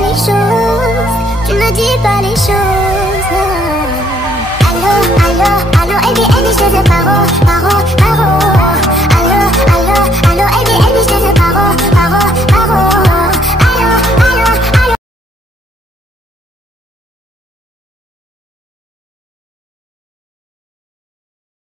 les choses, tu ne dis pas les choses. Allô, allô, allô, et bien, je te paro, paro, paro.